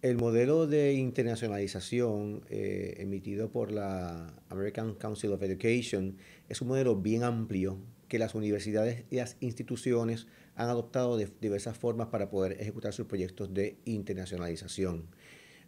El modelo de internacionalización eh, emitido por la American Council of Education es un modelo bien amplio que las universidades y las instituciones han adoptado de diversas formas para poder ejecutar sus proyectos de internacionalización.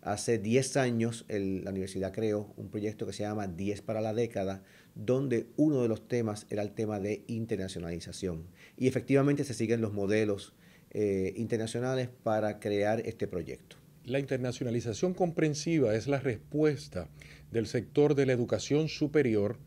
Hace 10 años la universidad creó un proyecto que se llama 10 para la década, donde uno de los temas era el tema de internacionalización. Y efectivamente se siguen los modelos eh, internacionales para crear este proyecto. La internacionalización comprensiva es la respuesta del sector de la educación superior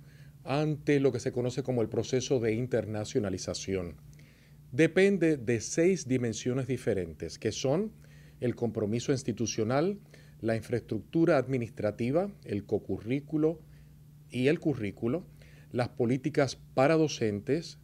ante lo que se conoce como el proceso de internacionalización. Depende de seis dimensiones diferentes, que son el compromiso institucional, la infraestructura administrativa, el cocurrículo y el currículo, las políticas para docentes,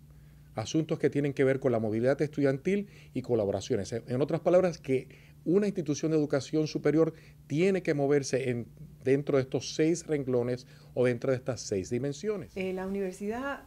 asuntos que tienen que ver con la movilidad estudiantil y colaboraciones. En otras palabras, que una institución de educación superior tiene que moverse en, dentro de estos seis renglones o dentro de estas seis dimensiones. Eh, la universidad,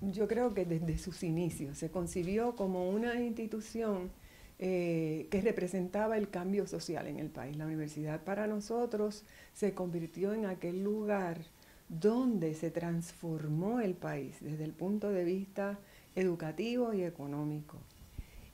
yo creo que desde sus inicios se concibió como una institución eh, que representaba el cambio social en el país. La universidad para nosotros se convirtió en aquel lugar donde se transformó el país desde el punto de vista educativo y económico.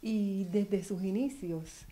Y desde sus inicios,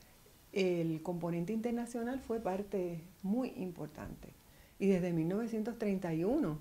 el componente internacional fue parte muy importante. Y desde 1931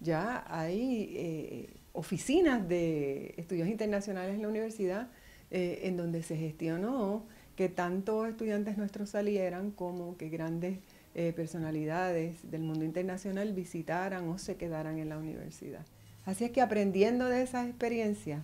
ya hay eh, oficinas de estudios internacionales en la universidad eh, en donde se gestionó que tanto estudiantes nuestros salieran como que grandes eh, personalidades del mundo internacional visitaran o se quedaran en la universidad. Así es que aprendiendo de esas experiencias,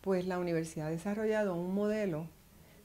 pues la universidad ha desarrollado un modelo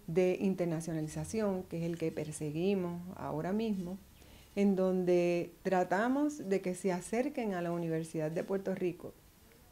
de internacionalización, que es el que perseguimos ahora mismo, en donde tratamos de que se acerquen a la Universidad de Puerto Rico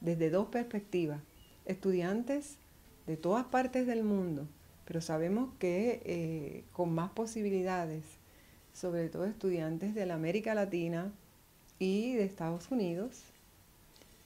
desde dos perspectivas, estudiantes de todas partes del mundo, pero sabemos que eh, con más posibilidades, sobre todo estudiantes de la América Latina y de Estados Unidos,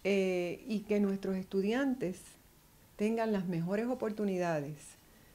eh, y que nuestros estudiantes tengan las mejores oportunidades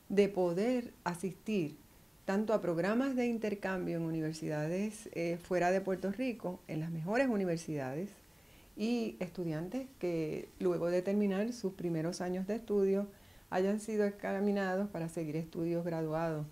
de poder asistir tanto a programas de intercambio en universidades eh, fuera de Puerto Rico, en las mejores universidades, y estudiantes que luego de terminar sus primeros años de estudio hayan sido examinados para seguir estudios graduados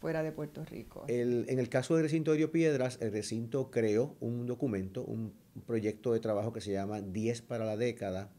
fuera de Puerto Rico. en el caso del recinto de Piedras, el recinto creó un documento, un proyecto de trabajo que se llama 10 para la década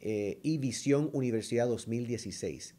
eh, y Visión Universidad 2016.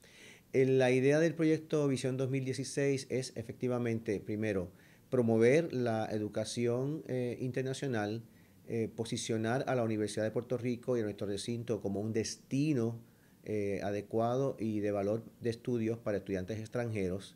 La idea del proyecto Visión 2016 es efectivamente, primero, promover la educación eh, internacional, eh, posicionar a la Universidad de Puerto Rico y a nuestro recinto como un destino eh, adecuado y de valor de estudios para estudiantes extranjeros,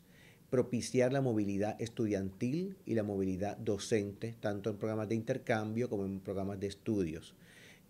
propiciar la movilidad estudiantil y la movilidad docente, tanto en programas de intercambio como en programas de estudios,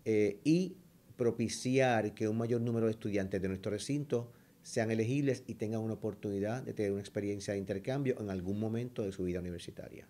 y propiciar que un mayor número de estudiantes de nuestro recinto sean elegibles y tengan una oportunidad de tener una experiencia de intercambio en algún momento de su vida universitaria.